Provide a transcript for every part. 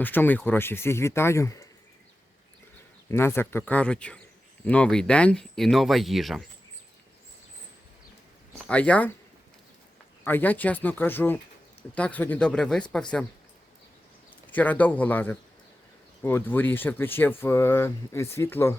Ну що, мої хороші, всіх вітаю. У нас, як то кажуть, новий день і нова їжа. А я, а я, чесно кажу, так сьогодні добре виспався. Вчора довго лазив по дворі, ще включив е, світло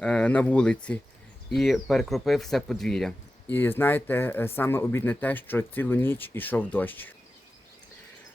е, на вулиці і перекропив все подвір'я. І знаєте, е, саме обідне те, що цілу ніч ішов дощ.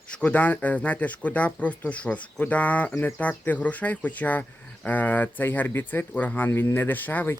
Шкода, е, знаєте, шкода просто що? Шкода не так тих грошей, хоча е, цей гербіцид, ураган, він не дешевий.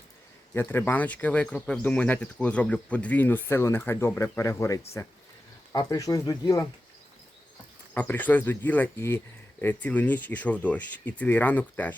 Я три баночки викропив, думаю, знаєте, таку зроблю подвійну силу, нехай добре перегорить все. А прийшлось до діла. А прийшлось до діла і е, цілу ніч ішов дощ. І цілий ранок теж.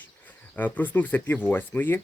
Е, проснувся пів восьмої,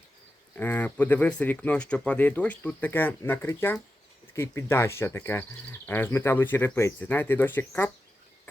е, подивився вікно, що падає дощ. Тут таке накриття, такий піддаща таке е, з металу черепиці. Знаєте, дощик кап,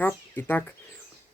кап, і так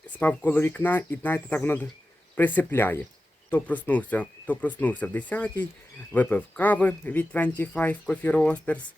спав коло вікна, і знаєте, так воно присипляє. То проснувся, то проснувся в 10-й, випив кави від 25 Coffee Roasters.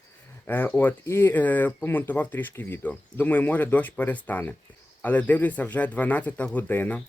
Е, от, і е, помонтував трішки відео. Думаю, може дощ перестане. Але дивлюся, вже 12-та година,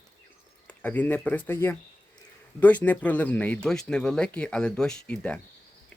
а він не перестає. Дощ не проливний, дощ невеликий, але дощ іде.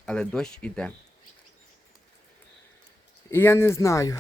Але дощ іде. І я не знаю.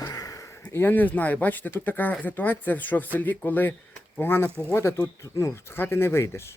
Я не знаю. Бачите, тут така ситуація, що в селі, коли погана погода, тут ну, з хати не вийдеш.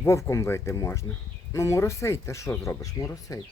Вовком вийти можна. Ну, моросить, та що зробиш? Моросить.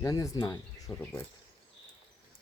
Я не знаю, що робити.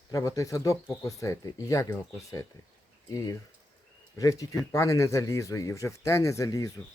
Треба той садок покосити. І як його косити? І вже в ті тюльпани не залізу, і вже в те не залізу.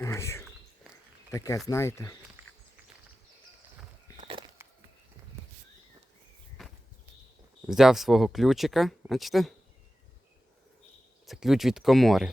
Ой, таке, знаєте. Взяв свого ключика, бачите? Це ключ від комори.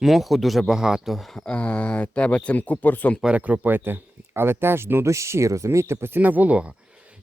Моху дуже багато. Е, треба цим купорсом перекропити. Але теж ну, дощі, розумієте, постійна волога.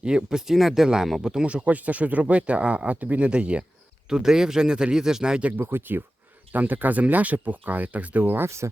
І постійна дилема, бо тому що хочеться щось зробити, а, а тобі не дає. Туди вже не залізеш навіть як би хотів. Там така земля ще пухка, я так здивувався.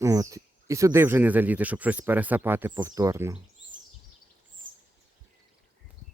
От. І сюди вже не залізеш, щоб щось пересапати повторно.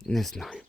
Не знаю.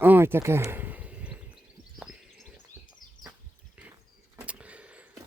Ой, таке.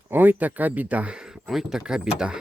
Ой, така біда. Ой, така біда.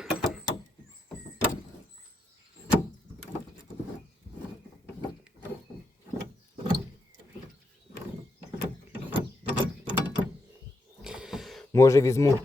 Може візьму.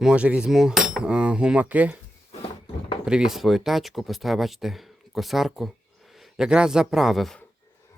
Може візьму е, гумаки. Привіз свою тачку, поставив, бачите, косарку. Якраз заправив.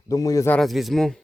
Думаю, зараз візьму.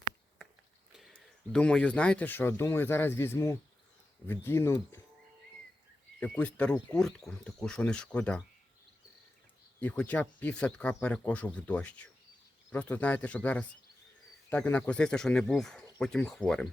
Думаю, знаєте що? Думаю, зараз візьму, вдіну якусь стару куртку, таку, що не шкода. І хоча б пів садка перекошу в дощ. Просто знаєте, щоб зараз так накосився, що не був потім хворим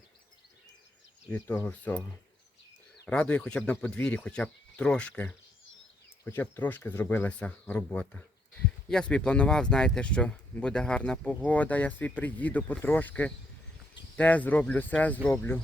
від того всього. Радує хоча б на подвір'ї, хоча б трошки, хоча б трошки зробилася робота. Я собі планував, знаєте, що буде гарна погода, я собі приїду потрошки, те зроблю, все зроблю.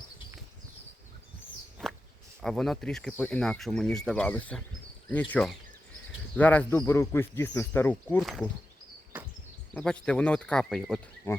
А воно трішки по-інакшому, ніж здавалося. Нічого. Зараз доберу якусь дійсно стару куртку. Ну, бачите, воно от капає. От, о.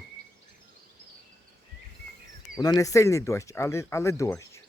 Воно не сильний дощ, але, але дощ.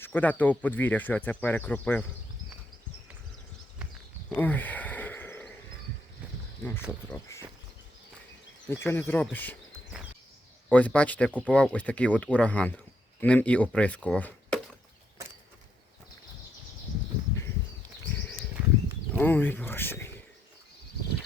Шкода того подвір'я, що я це перекропив. Ой. Ну що зробиш? Нічого не зробиш. Ось бачите, я купував ось такий от ураган. Ним і оприскував. Ой боже.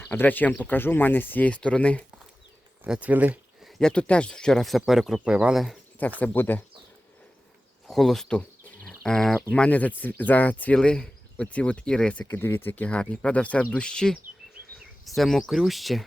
А до речі, я вам покажу, в мене з цієї сторони зацвіли. Я тут теж вчора все перекропив, але це все буде в холосту. Е, в мене зацвіли оці от ірисики, дивіться, які гарні. Правда, все в дощі, все мокрюще.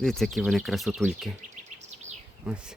Дивіться, які вони красотульки. Ось.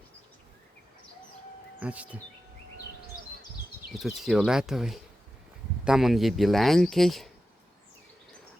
Бачите? І тут фіолетовий. Там он є біленький.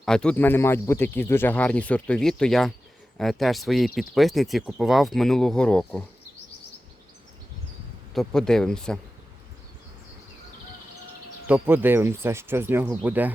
А тут в мене мають бути якісь дуже гарні сортові, то я е, теж своїй підписниці купував минулого року. То подивимося. То подивимося, що з нього буде.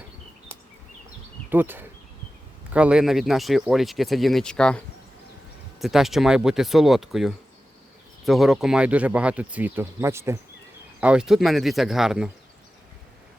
Тут калина від нашої Олічки, садівничка. Це та, що має бути солодкою. Цього року має дуже багато цвіту. Бачите? А ось тут в мене дивіться, як гарно.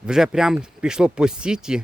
Вже прям пішло по сіті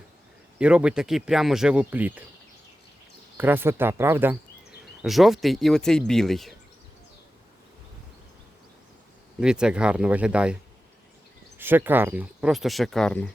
і робить такий прямо живопліт. Красота, правда? Жовтий і оцей білий. Дивіться, як гарно виглядає. Шикарно, просто шикарно.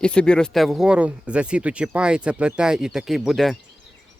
І собі росте вгору, за сіту чіпається, плете і такий буде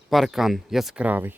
паркан яскравий.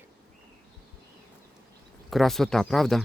Красота, правда?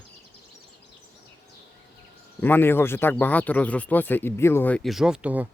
У мене його вже так багато розрослося і білого, і жовтого.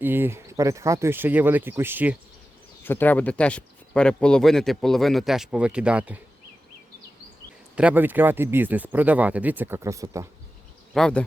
І перед хатою ще є великі кущі, що треба буде теж переполовинити, половину теж повикидати. Треба відкривати бізнес, продавати. Дивіться, яка красота. Правда?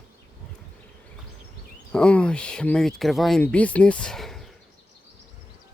Ой, ми відкриваємо бізнес.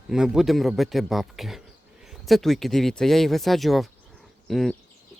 Ми будемо робити бабки. Це туйки, дивіться, я їх висаджував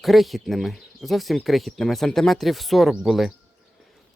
крихітними, зовсім крихітними, сантиметрів 40 були.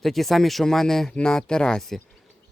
Це ті самі, що в мене на терасі.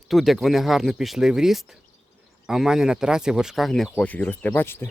Тут, як вони гарно пішли в ріст, а в мене на терасі в горшках не хочуть рости. Бачите?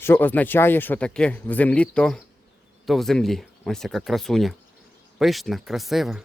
Що означає, що таке в землі, то, то в землі. Ось яка красуня. Пишна, красива,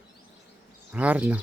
гарна.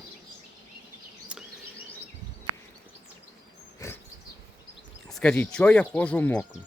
Скажіть, що я ходжу мокну?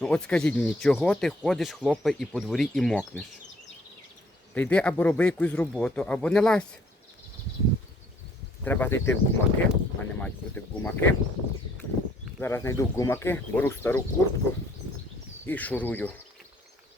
Ну от скажіть мені, чого ти ходиш, хлопе, і по дворі і мокнеш? Та йди або роби якусь роботу, або не лазь. Треба зайти в гумаки. У мене мають бути гумаки. Зараз знайду гумаки, беру стару куртку і шурую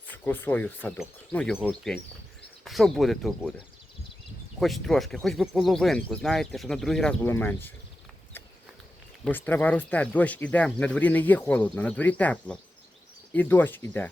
з косою в садок. Ну його в. Що буде, то буде. Хоч трошки, хоч би половинку, знаєте, щоб на другий раз було менше. Бо ж трава росте, дощ іде, на дворі не є холодно, на дворі тепло. І дощ іде.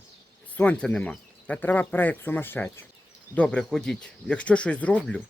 Сонця нема. Та трава пре як сумасшедша. Добре, ходіть. Якщо щось зроблю,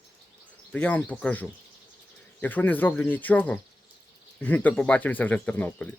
то я вам покажу. Якщо не зроблю нічого, то побачимося вже в Тернополі.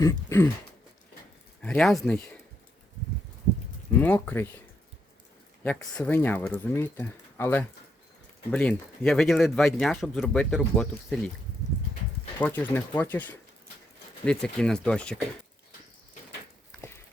Грязний, мокрий, як свиня, ви розумієте? Але, блін, я виділив два дня, щоб зробити роботу в селі. Хочеш, не хочеш. Дивіться, який у нас дощик.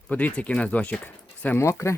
Подивіться, який у нас дощик. Все мокре.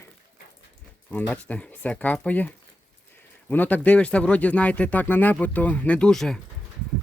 Вон, бачите, все капає. Воно так дивишся, вроді, знаєте, так на небо, то не дуже.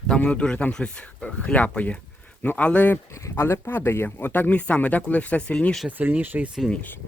Там воно дуже там щось хляпає. Ну, але, але падає. Отак місцями, деколи все сильніше, сильніше і сильніше.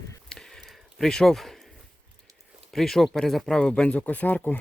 Прийшов, прийшов, перезаправив бензокосарку.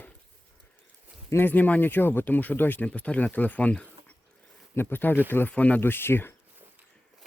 Не знімаю нічого, бо тому що дощ не поставлю на телефон. Не поставлю телефон на дощі.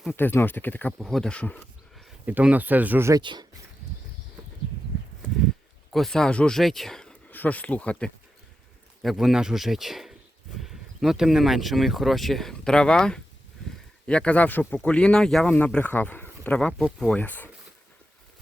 Ну, це знову ж таки така погода, що і то воно все жужить. Коса жужить. Що ж слухати, як вона жужить. Ну, тим не менше, мої хороші, трава. Я казав, що по коліна я вам набрехав. Трава по пояс.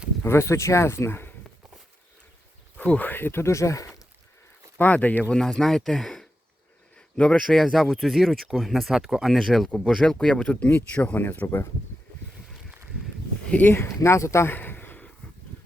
Височезна. Фух, і то дуже падає вона, знаєте. Добре, що я взяв оцю зірочку насадку, а не жилку, бо жилку я би тут нічого не зробив. І нас ота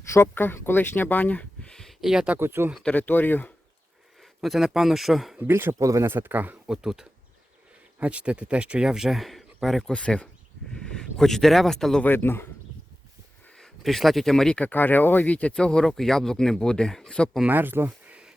шопка, колишня баня. І я так оцю територію. Ну це напевно, що більша половина садка отут. Бачите, те, що я вже перекосив. Хоч дерева стало видно. Прийшла тітя Маріка, каже, ой, Вітя, цього року яблук не буде. Все померзло,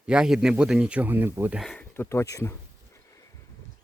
ягід не буде, нічого не буде. То точно.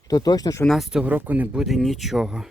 То точно, що у нас цього року не буде нічого.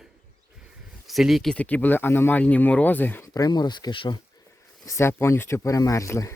В селі якісь такі були аномальні морози, приморозки, що все повністю перемерзли.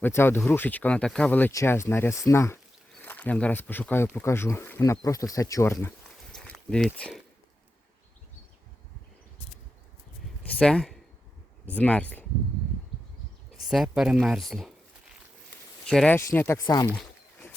Оця от грушечка, вона така величезна, рясна. Я вам зараз пошукаю, покажу. Вона просто вся чорна. Дивіться. Все змерзло. Все перемерзло. Черешня так само.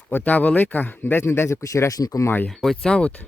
Ота велика, десь не десь яку черешеньку має. Оця от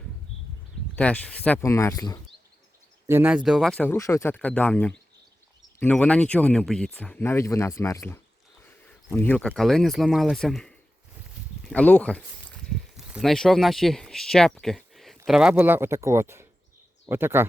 теж все померзло. Я навіть здивувався, груша оця така давня. Ну вона нічого не боїться, навіть вона змерзла. Вон гілка калини зламалася. Алуха, знайшов наші щепки. Трава була отака от. Отака.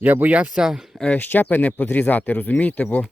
Я боявся е, щепи не подрізати, розумієте, бо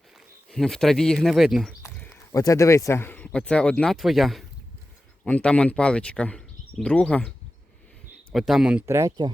в траві їх не видно. Оце дивися, оце одна твоя, вон там он паличка, друга, отам он третя,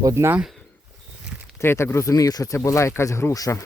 одна Це я так розумію, що це була якась груша.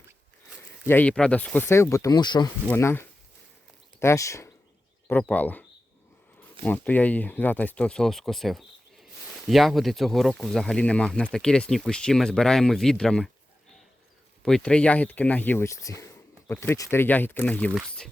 Я її, правда, скосив, бо тому що вона теж пропала. От, то я її взяв та й з того всього скосив. Ягоди цього року взагалі нема. У нас такі рясні кущі ми збираємо відрами. По три ягідки на гілочці. По 3-4 ягідки на гілочці.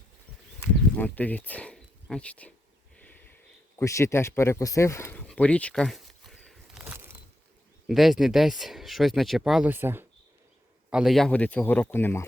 От дивіться. Бачите? Кущі теж перекосив. Порічка. Десь не десь щось начепалося, але ягоди цього року нема.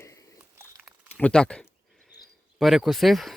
Отак. Перекосив.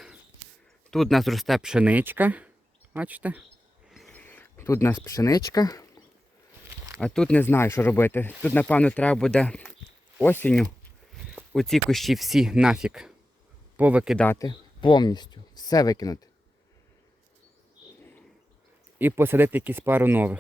Тут у нас росте пшеничка. Бачите? Тут у нас пшеничка. А тут не знаю, що робити. Тут, напевно, треба буде осінню у ці кущі всі нафіг повикидати. Повністю. Все викинути. І посадити якісь пару нових.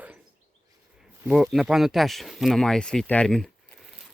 Бо, напевно, теж воно має свій термін.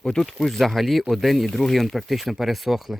Отут кущ взагалі один і другий він практично пересохли.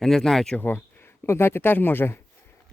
Я не знаю чого. Ну, знаєте, теж може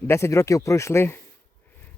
10 років пройшли.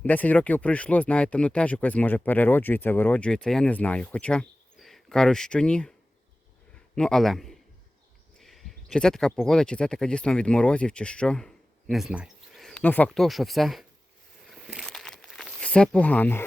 10 років пройшло, знаєте, ну теж якось може перероджується, вироджується, я не знаю. Хоча кажуть, що ні. Ну але. Чи це така погода, чи це така дійсно від морозів, чи що, не знаю. Ну, факт того, що все, все погано.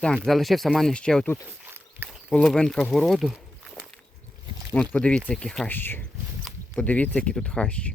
Так, залишився в мене ще отут половинка городу. От подивіться, які хащі. Подивіться, які тут хащі.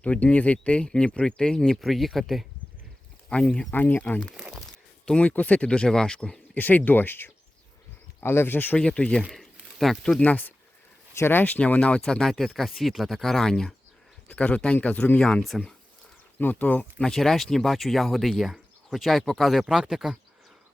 Тут ні зайти, ні пройти, ні проїхати. Ані, ані, ані. Тому і косити дуже важко. І ще й дощ. Але вже що є, то є. Так, тут нас черешня, вона оця, знаєте, така світла, така рання. Така жовтенька з рум'янцем. Ну, то на черешні бачу ягоди є. Хоча, як показує практика,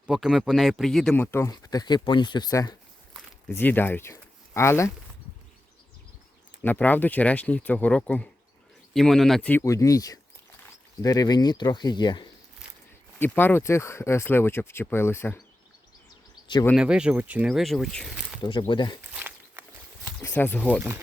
поки ми по неї приїдемо, то птахи повністю все з'їдають. Але направду черешні цього року іменно на цій одній деревині трохи є. І пару цих е, сливочок вчепилося. Чи вони виживуть, чи не виживуть, то вже буде все згодом.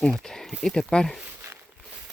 От. І тепер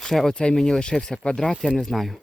ще оцей мені лишився квадрат, я не знаю.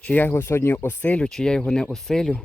Чи я його сьогодні осилю, чи я його не осилю.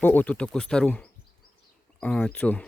О, оту таку стару а, цю,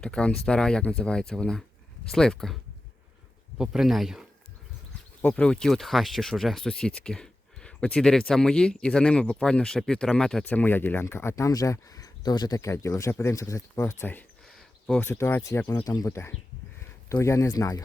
така стара, як називається вона? Сливка. Попри нею. Попри оті от хащі, що вже сусідські. Оці деревця мої, і за ними буквально ще півтора метра це моя ділянка. А там вже то вже таке діло. Вже подивимося по, цей, по ситуації, як воно там буде. То я не знаю.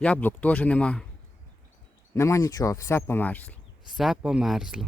Яблук теж нема. Нема нічого, все померзло. Все померзло.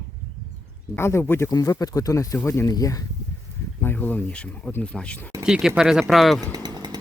Але в будь-якому випадку то на сьогодні не є найголовнішим, однозначно. Тільки перезаправив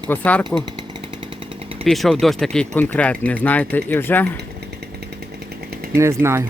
косарку, пішов дощ такий конкретний, знаєте, і вже не знаю.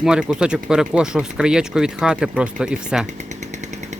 Може кусочок перекошу з краєчку від хати просто і все.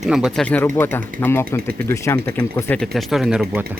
Ну, бо це ж не робота, намокнути під дощем таким косити, це ж теж не робота.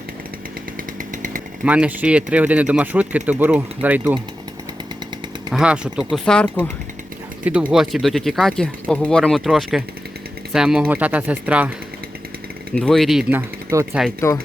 У мене ще є 3 години до маршрутки, то беру, зараз йду гашу ту косарку. Піду в гості до тіті Каті, поговоримо трошки. Це мого тата сестра двоєрідна. То цей, то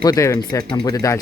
подивимося, як там буде далі.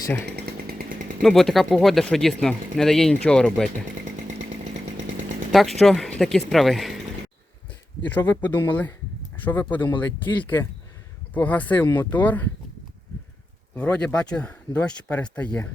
Ну, бо така погода, що дійсно не дає нічого робити. Так що такі справи. І що ви подумали? Що ви подумали? Тільки погасив мотор. Вроді бачу, дощ перестає.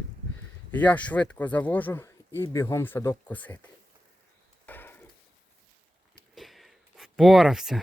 Я швидко завожу і бігом садок косити. Впорався.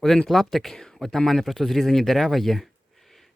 Один клаптик, от там в мене просто зрізані дерева є.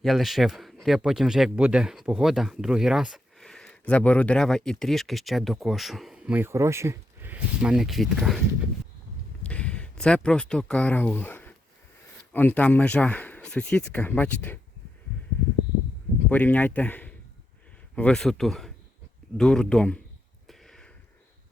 Я лишив. То я потім вже як буде погода, другий раз заберу дерева і трішки ще докошу. Мої хороші, в мене квітка. Це просто караул. Он там межа сусідська, бачите? Порівняйте висоту. Дурдом.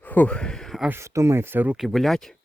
Фух, аж втомився, руки болять.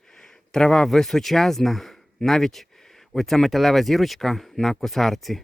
Трава височезна, навіть оця металева зірочка на косарці.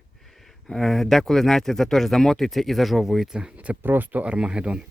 е, Деколи, знаєте, за теж замотується і зажовується. Це просто Армагеддон.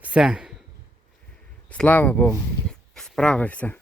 Все. Слава Богу, справився.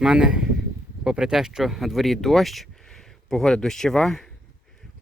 У мене, попри те, що на дворі дощ, погода дощова,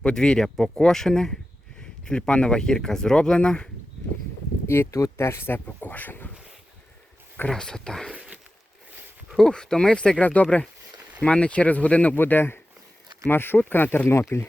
подвір'я покошене, тюльпанова гірка зроблена. І тут теж все покошено. Красота. Фух, втомився якраз добре. У мене через годину буде маршрутка на Тернопіль,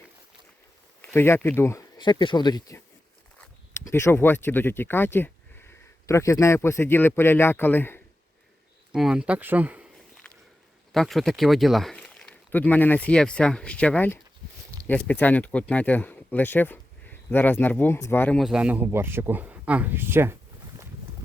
то я піду. Ще пішов до тіті. Пішов в гості до тіті Каті. Трохи з нею посиділи, полялякали. О, так що, так що такі от діла. Тут в мене насіявся щавель. Я спеціально таку, знаєте, лишив. Зараз нарву, зваримо зеленого борщику. А, ще,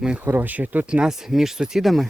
мої хороші, тут у нас між сусідами,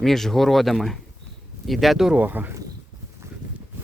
між городами, іде дорога.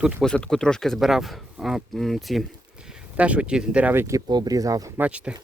Тут посадку трошки збирав а, ці теж оті дерева, які пообрізав. Бачите?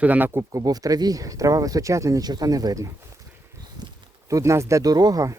Сюди на кубку був траві, трава височезна, нічого не видно. Тут у нас де дорога.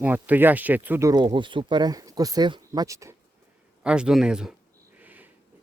От, то я ще цю дорогу всю перекосив, бачите? Аж донизу.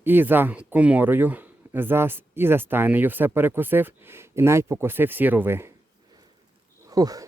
І за коморою, за, і за стайнею все перекосив, і навіть покосив всі рови. Хух.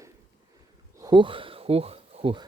Хух, хух, хух.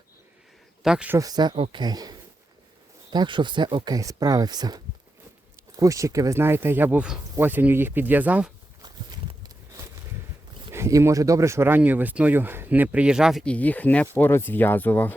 Так що все окей. Так що все окей, справився. Кущики, ви знаєте, я був осінню їх підв'язав. І може добре, що ранньою весною не приїжджав і їх не порозв'язував.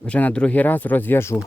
Вже на другий раз розв'яжу.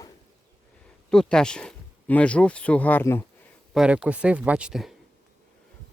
Тут теж межу всю гарну перекосив, бачите?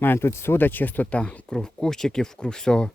У мене тут всюди чистота, круг кущиків, круг всього.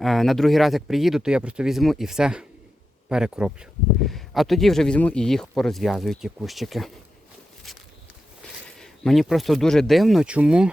Е, На другий раз, як приїду, то я просто візьму і все перекроплю. А тоді вже візьму і їх порозв'язую, ті кущики. Мені просто дуже дивно, чому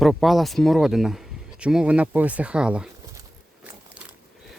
пропала смородина. Чому вона повисихала?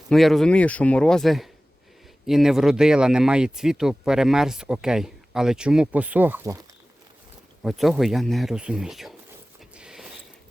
Ну я розумію, що морози і не вродила, немає цвіту, перемерз, окей. Але чому посохла? Оцього я не розумію.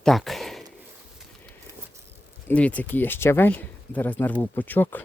Так. Дивіться, який є щавель. Зараз нарву пучок.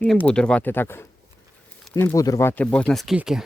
Не буду рвати так. Не буду рвати, бо наскільки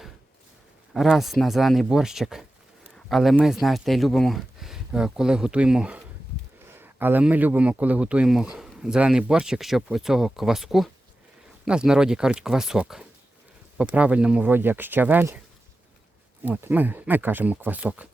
раз на зелений борщик. Але ми, знаєте, любимо, коли готуємо. Але ми любимо, коли готуємо зелений борщик, щоб оцього кваску. У нас в народі кажуть квасок. По правильному вроді як щавель. От, ми, ми кажемо квасок.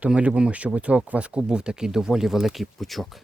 То ми любимо, щоб у цього кваску був такий доволі великий пучок.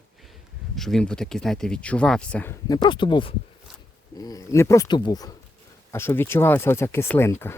Щоб він був такий, знаєте, відчувався. Не просто був, не просто був, а щоб відчувалася оця кислинка.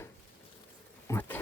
От.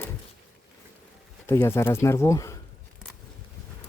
То я зараз нарву.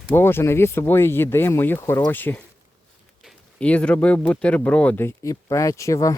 Боже, навіз собою їди, мої хороші. І зробив бутерброди, і печива,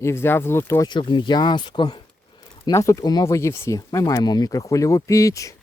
і взяв луточок м'яско. У нас тут умови є всі. Ми маємо мікрохвильову піч,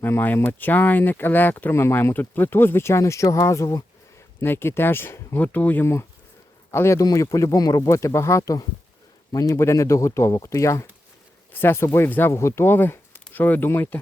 ми маємо чайник електро, ми маємо тут плиту, звичайно, що газову, на якій теж готуємо. Але я думаю, по-любому роботи багато, мені буде не до готовок. То я все собою взяв готове. Що ви думаєте?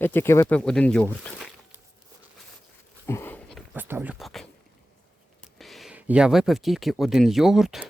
Я тільки випив один йогурт. Поставлю поки. Я випив тільки один йогурт.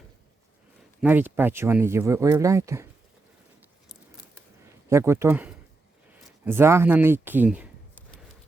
Навіть печива не їв. Ви уявляєте? Як ото загнаний кінь.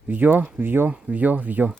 В'йо, в'йо, в'йо, в'йо.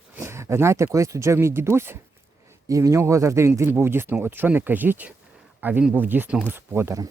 Знаєте, колись тут жив мій дідусь, і в нього завжди він, він був дійсно, от що не кажіть, а він був дійсно господарем.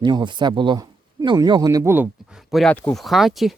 В нього все було, ну, в нього не було порядку в хаті,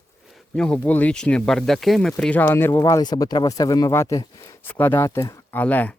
в нього були вічні бардаки. Ми приїжджали, нервувалися, бо треба все вимивати, складати. Але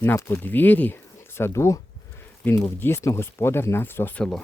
на подвір'ї, в саду, він був дійсно господар на все село.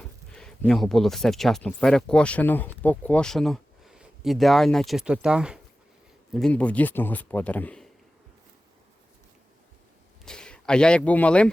В нього було все вчасно перекошено, покошено, ідеальна чистота. Він був дійсно господарем. А я як був малим,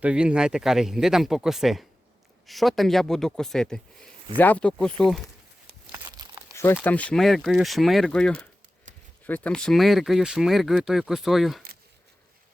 то він, знаєте, каже, йди там покоси. Що там я буду косити? Взяв ту косу, щось там шмиргаю, шмиргаю, щось там шмиргаю, шмиргаю тою косою.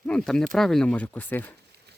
Ну, там неправильно може косив.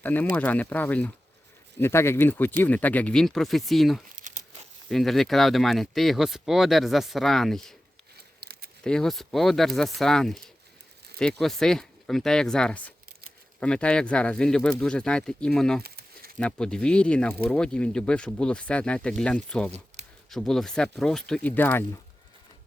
Та не може, а неправильно. Не так, як він хотів, не так, як він професійно. Він завжди казав до мене, ти господар засраний. Ти господар засраний. Ти коси, пам'ятаю, як зараз. Пам'ятаю, як зараз. Він любив дуже, знаєте, іменно на подвір'ї, на городі. Він любив, щоб було все, знаєте, глянцово. Щоб було все просто ідеально.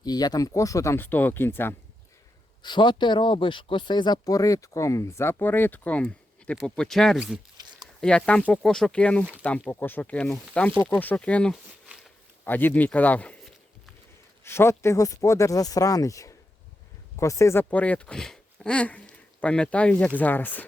І я там кошу там з того кінця. Що ти робиш? Коси за поритком, за поритком. Типу по черзі. Я там по кошу кину, там по кошу кину, там по кошу кину. А дід мій казав, що ти господар засраний? Коси за поритком. Пам'ятаю, як зараз.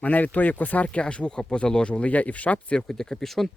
Мене від тої косарки аж вуха позаложували. Я і в шапці, хоч і капішон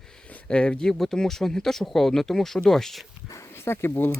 е, вдів, бо тому що не то, що холодно, тому що дощ. Всяке було.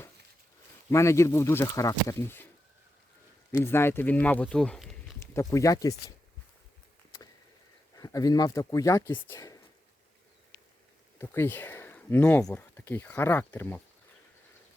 У мене дід був дуже характерний. Він, знаєте, він мав оту таку якість. Він мав таку якість, такий новор, такий характер мав.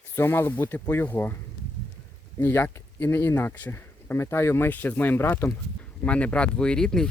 Все мало бути по його. Ніяк і не інакше. Пам'ятаю, ми ще з моїм братом, у мене брат двоєрідний,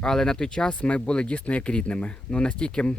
але на той час ми були дійсно як рідними. Ну настільки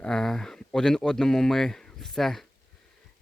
е, один одному ми все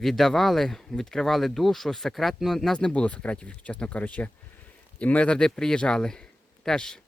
віддавали, відкривали душу, секрет. Ну, нас не було секретів, чесно кажучи. І ми завжди приїжджали. Теж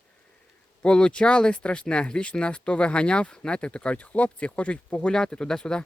получали страшне. Вічно нас то виганяв. Знаєте, як то кажуть, хлопці хочуть погуляти туди-сюди.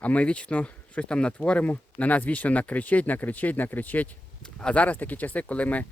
А ми вічно щось там натворимо. На нас вічно накричить, накричить, накричить. А зараз такі часи, коли ми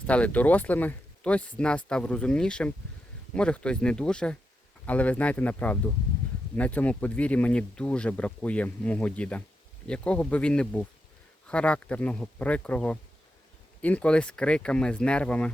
стали дорослими, хтось з нас став розумнішим, може хтось не дуже. Але ви знаєте направду, на цьому подвір'ї мені дуже бракує мого діда. Якого би він не був. Характерного, прикрого, інколи з криками, з нервами.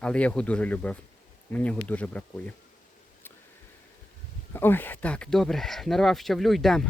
Але я його дуже любив. Мені його дуже бракує. Ой, так, добре, нарвав щавлю, йдемо.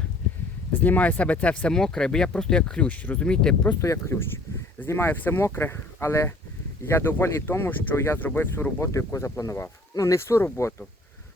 Знімаю себе це все мокре, бо я просто як хлющ, розумієте, просто як хлющ. Знімаю все мокре, але я довольний тому, що я зробив всю роботу, яку запланував. Ну, не всю роботу.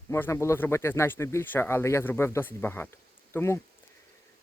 Можна було зробити значно більше, але я зробив досить багато. Тому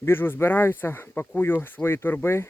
біжу, збираюся, пакую свої торби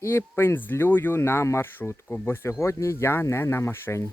і пензлюю на маршрутку, бо сьогодні я не на машині.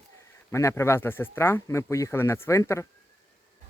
Мене привезла сестра, ми поїхали на цвинтар.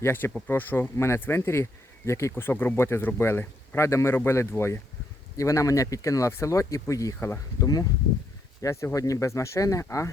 Я ще попрошу ми на цвинтарі, який кусок роботи зробили. Правда, ми робили двоє. І вона мене підкинула в село і поїхала. Тому я сьогодні без машини, а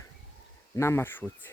на маршрутці.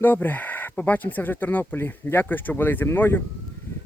Добре, побачимося вже в Тернополі. Дякую, що були зі мною,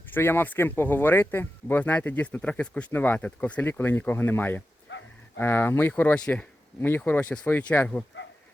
що я мав з ким поговорити, бо знаєте, дійсно трохи скучнувати, тако в селі, коли нікого немає. Е, мої хороші, мої хороші, в свою чергу,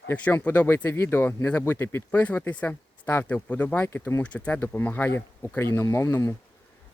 якщо вам подобається відео, не забудьте підписуватися, ставте вподобайки, тому що це допомагає україномовному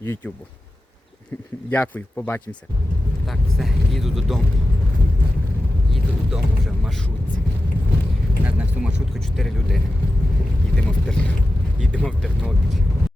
Ютубу. Дякую, побачимося. Так, все, їду додому. всю маршрутку 4 людини. Їдемо в Тернопіль.